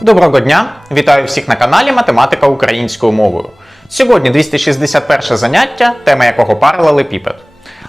Доброго дня! Вітаю всіх на каналі Математика українською мовою. Сьогодні 261 заняття, тема якого паралелепіпед.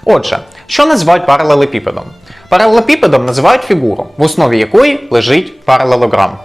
Отже, що називають паралелепіпедом? Паралелепіпедом називають фігуру, в основі якої лежить паралелограм.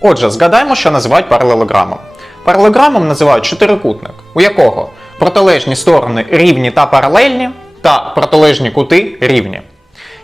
Отже, згадаємо, що називають паралелограмом. Паралелограмом називають чотирикутник, у якого протилежні сторони рівні та паралельні, та протилежні кути рівні.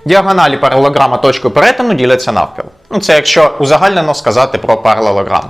Діагоналі паралелограма точкою перетину діляться навпіл. Ну, це якщо узагальнено сказати про паралелограм.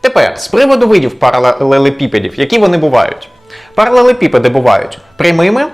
Тепер з приводу видів паралелепіпедів, які вони бувають. Паралелепіпеди бувають прямими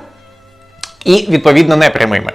і, відповідно, непрямими.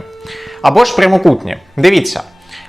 Або ж прямокутні. Дивіться,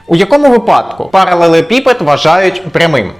у якому випадку паралелепіпед вважають прямим.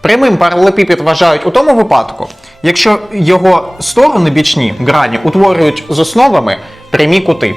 Прямим паралелепіпед вважають у тому випадку, якщо його сторони бічні грані утворюють з основами прямі кути.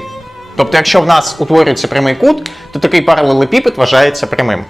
Тобто, якщо в нас утворюється прямий кут, то такий паралелепіпед вважається прямим.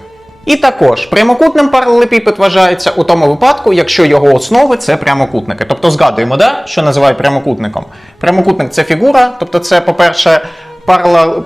І також прямокутним паралелепіпед вважається у тому випадку, якщо його основи це прямокутники. Тобто згадуємо, да, що називають прямокутником. Прямокутник це фігура, тобто це, по-перше,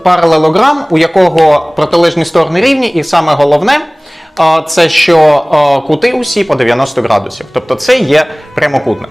паралелограм, у якого протилежні сторони рівні, і саме головне, це що кути усі по 90 градусів. Тобто це є прямокутник.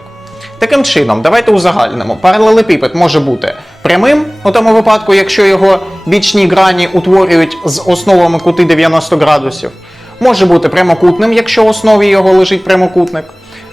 Таким чином, давайте узагальнимо. Паралелепіпед може бути прямим у тому випадку, якщо його бічні грані утворюють з основами кути 90 градусів. Може бути прямокутним, якщо в основі його лежить прямокутник.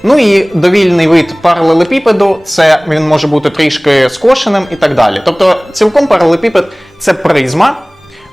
Ну і довільний вид паралелепіпеду це він може бути трішки скошеним і так далі. Тобто, цілком паралелепіпед це призма,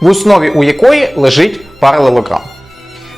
в основі у якої лежить паралелограм.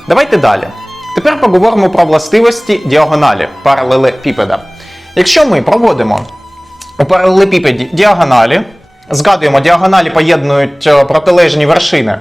Давайте далі. Тепер поговоримо про властивості діагоналі паралелепіпеда. Якщо ми проводимо у паралелепіпеді діагоналі, згадуємо, діагоналі поєднують е, протилежні вершини,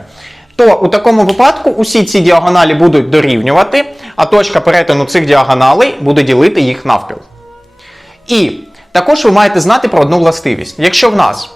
то у такому випадку усі ці діагоналі будуть дорівнювати, а точка перетину цих діагоналей буде ділити їх навпіл. І також ви маєте знати про одну властивість. Якщо в нас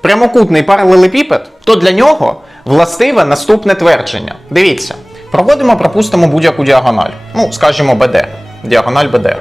прямокутний паралелепіпед, то для нього властиве наступне твердження. Дивіться, проводимо, пропустимо будь-яку діагональ. Ну, скажімо, BD, діагональ BD.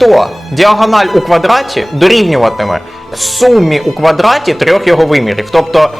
То діагональ у квадраті дорівнюватиме сумі у квадраті трьох його вимірів. Тобто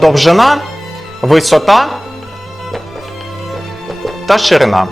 довжина, висота та ширина.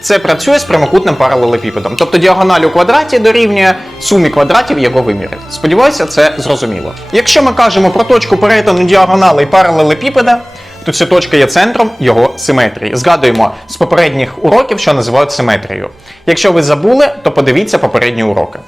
Це працює з прямокутним паралелепіпедом. Тобто діагональ у квадраті дорівнює сумі квадратів його вимірів. Сподіваюся, це зрозуміло. Якщо ми кажемо про точку перетину діагоналей паралелепіпеда, то ця точка є центром його симетрії. Згадуємо з попередніх уроків, що називають симетрією. Якщо ви забули, то подивіться попередні уроки.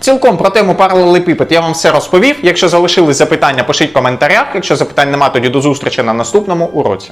Цілком про тему паралелепіпед я вам все розповів. Якщо залишились запитання, пишіть в коментарях. Якщо запитань нема, тоді до зустрічі на наступному уроці.